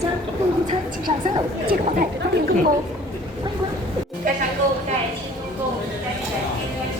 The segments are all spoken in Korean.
家，购物用餐请上三楼，借个保带方便购物哦。欢迎光临。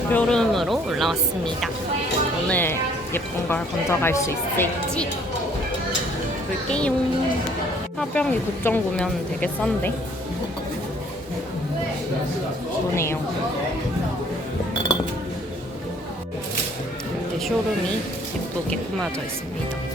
쇼룸으로 올라왔습니다. 오늘 예쁜 걸 건져갈 수 있을지 볼게요. 화병이 9.9면 되게 싼데? 좋네요. 이렇게 쇼룸이 예쁘게 꾸며져 있습니다.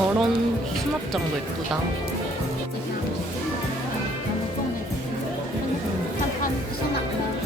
저런 수납장도 예쁘다.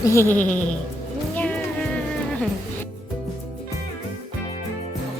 안녕.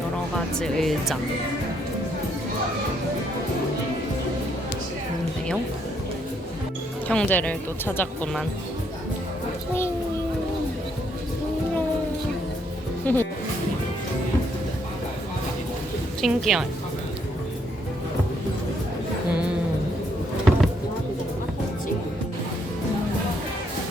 여러 가지 의자. 있는데요. 형제를 또 찾았구만. 신기해.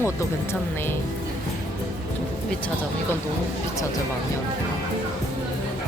이런 것도 괜찮네. 좀 비차점. 이건 너무 비차점 아니야.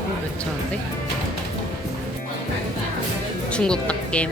이거 괜찮은데? 중국답게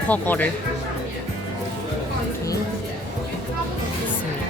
이렇게 있습니다.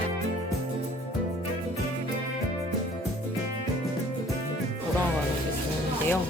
돌아가는 주는데요.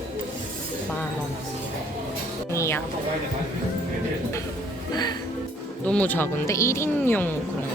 만 원. 이야. 너무 작은데 1인용 그런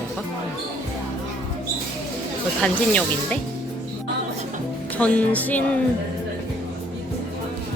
반신욕인데? 전신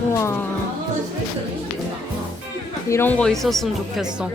우와 이런 거 있었으면 좋겠어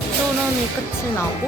쇼룸이 끝이 나고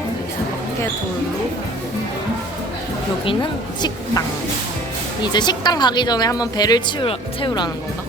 밖에 돌로 여기는 식당 이제 식당 가기 전에 한번 배를 치우라, 채우라는 건가?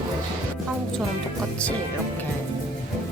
한국처럼 똑같이 이렇게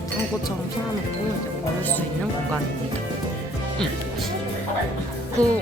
창고처럼 세워놓고 이제 먹을 수 있는 공간입니다 응. 그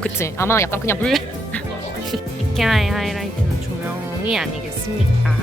그치. 아마 약간 그냥 물 이케아의 하이라이트는 조명이 아니겠습니까?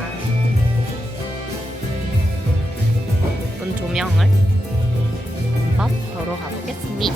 예쁜 조명을 한번 보러 가보겠습니다.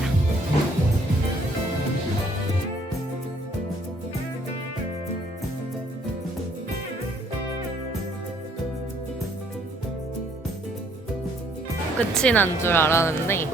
끝이 난 줄 알았는데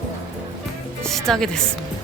시작이 됐습니다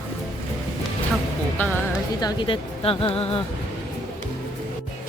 아, 시작이 됐다.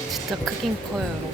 진짜 크긴 커요 여러분.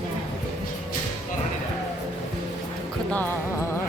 음. 크다.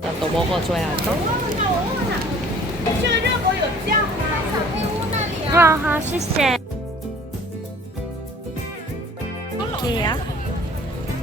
나또 먹어줘야죠. 하하 시세. 이케야?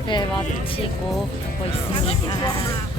네, 마주치고 있습니다.